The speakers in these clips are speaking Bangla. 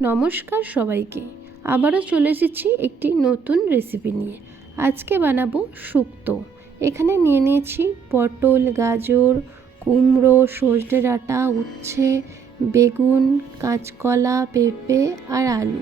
নমস্কার সবাইকে। আবারও চলে এসেছি একটি নতুন রেসিপি নিয়ে। আজকে বানাবো শুক্তো। এখানে নিয়ে নিয়েছি পটল, গাজর, কুমড়ো সজনে ডাঁটা, উচ্ছে, বেগুন, কাঁচকলা, পেঁপে আর আলু।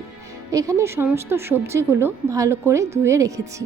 এখানে সমস্ত সবজিগুলো ভালো করে ধুয়ে রেখেছি।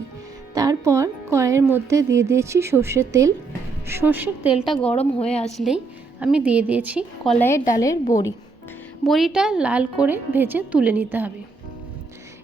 তারপর কড়াইয়ের মধ্যে দিয়ে দিয়েছি সর্ষের তেল। সর্ষের তেলটা গরম হয়ে আসলেই আমি দিয়ে দিয়েছি কলাইয়ের ডালের বড়ি। বড়িটা লাল করে ভেজে তুলে নিতে হবে।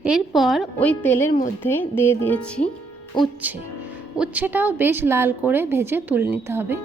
এরপর ওই তেলের মধ্যে দিয়ে দিয়েছি উচ্ছে। উচ্ছেটাও বেশ লাল করে ভেজে তুলে নিতে হবে।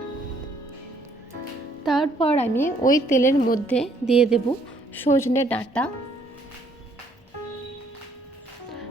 তারপর আমি ওই তেলের মধ্যে দিয়ে দেব সজনে ডাঁটা।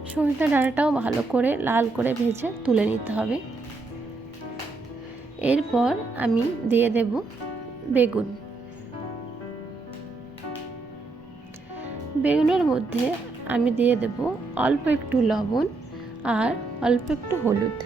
সজনে ডাঁটাটাও ভালো করে লাল করে ভেজে তুলে নিতে হবে। এরপর আমি দিয়ে দেব বেগুন। বেগুনের মধ্যে আমি দিয়ে দেব অল্প একটু লবণ আর অল্প একটু হলুদ।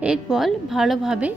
এরপর ভালোভাবে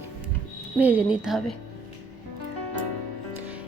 ভেজে নিতে হবে।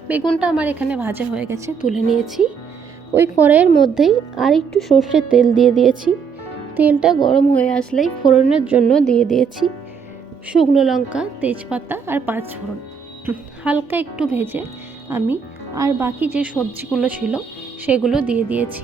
বেগুনটা আমার এখানে ভাজা হয়ে গেছে, তুলে নিয়েছি। ওই কড়াইয়ের মধ্যেই আর একটু সর্ষের তেল দিয়ে দিয়েছি। তেলটা গরম হয়ে আসলেই ফোড়নের জন্য দিয়ে দিয়েছি শুকনো লঙ্কা, তেজপাতা আর পাঁচ ফোড়ন। হালকা একটু ভেজে আমি আর বাকি যে সবজিগুলো ছিল সেগুলো দিয়ে দিয়েছি।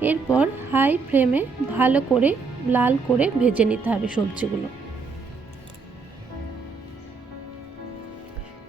এরপর হাই ফ্লেমে ভালো করে লাল করে ভেজে নিতে হবে সবজিগুলো।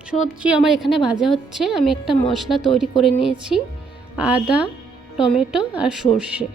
সবজি আমার এখানে ভাজা হচ্ছে। আমি একটা মশলা তৈরি করে নিয়েছি, আদা, টমেটো আর সর্ষে।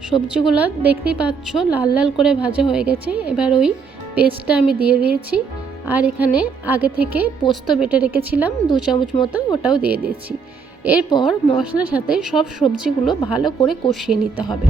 সবজিগুলো দেখতেই পাচ্ছ লাল লাল করে ভাজা হয়ে গেছে। এবার ওই পেস্টটা আমি দিয়ে দিয়েছি আর এখানে আগে থেকে পোস্ত বেটে রেখেছিলাম, দু চামচ মতো ওটাও দিয়ে দিয়েছি। এরপর মশলার সাথে সব সবজিগুলো ভালো করে কষিয়ে নিতে হবে।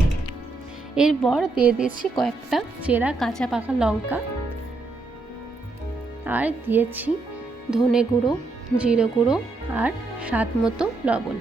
এরপর দিয়ে দিয়েছি কয়েকটা চেরা কাঁচা পাকা লঙ্কা। আর দিয়েছি ধনে গুঁড়ো, জিরে গুঁড়ো আর স্বাদ মতো লবণ।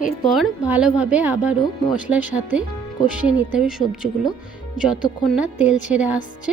এরপর ভালোভাবে আবারও মশলার সাথে কষিয়ে নিতে হবে সবজিগুলো যতক্ষণ না তেল ছেড়ে আসছে।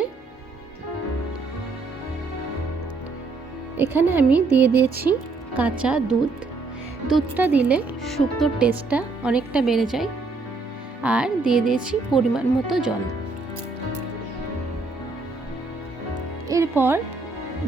এখানে আমি দিয়ে দিয়েছি কাঁচা দুধ। দুধটা দিলে শুক্তোর টেস্টটা অনেকটা বেড়ে যায়। আর দিয়ে দিয়েছি পরিমাণ মতো জল। এরপর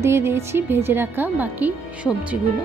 দিয়ে দিয়েছি ভেজে রাখা বাকি সবজিগুলো।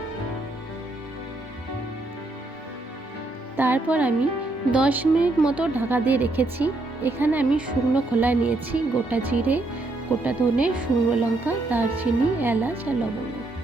তারপর আমি দশ মিনিট মতো ঢাকা দিয়ে রেখেছি। এখানে আমি শুকনো খোলায় নিয়েছি, গোটা জিরে, গোটা ধনে, শুকনো লঙ্কা, দারচিনি, এলাচ আর লবঙ্গ।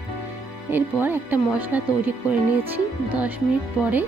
এরপর একটা মশলা তৈরি করে নিয়েছি। দশ মিনিট পরে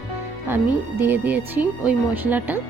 আমি দিয়ে দিয়েছি ওই মশলাটা।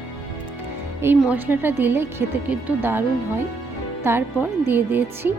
এই মশলাটা দিলে খেতে কিন্তু দারুণ হয়। তারপর দিয়ে দিয়েছি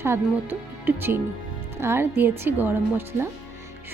স্বাদ মতো একটু চিনি। আর দিয়েছি গরম মশলা।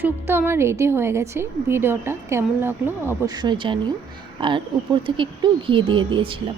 শুক্তো আমার রেডি হয়ে গেছে। ভিডিওটা কেমন লাগল অবশ্যই জানিও। আর উপর থেকে একটু ঘি দিয়ে দিয়েছিলাম।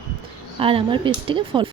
আর আমার পেজটিকে ফলো